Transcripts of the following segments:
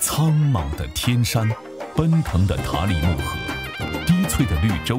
苍茫的天山，奔腾的塔里木河，低翠的绿洲，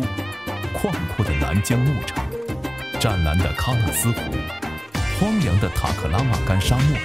宽阔的南疆牧场，湛蓝的喀纳斯湖，荒凉的塔克拉玛干沙漠，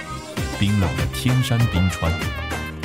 冰冷的天山冰川，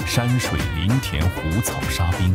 山水林田湖草沙冰，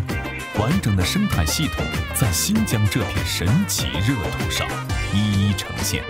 完整的生态系统在新疆这片神奇热土上一一呈现。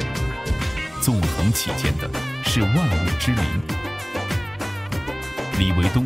纵横其间的是万物之灵。李维东，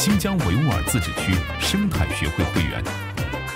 新疆维吾尔自治区生态学会会员，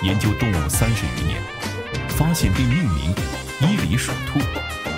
研究动物三十余年，发现并命名伊犁鼠兔，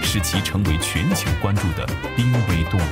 使其成为全球关注的濒危动物。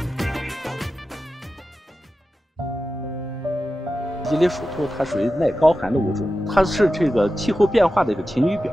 伊犁鼠兔它属于耐高寒的物种，它是这个气候变化的一个晴雨表。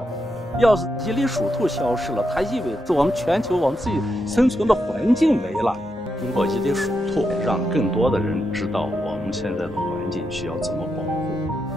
要是伊犁鼠兔消失了，它意味着我们全球我们自己生存的环境没了。通过伊犁鼠兔，让更多的人知道我现在的环境需要怎么保护。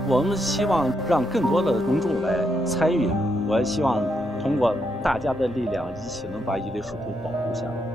我们希望让更多的公众来参与，我也希望通过大家的力量，一起能把伊犁鼠兔保护下来。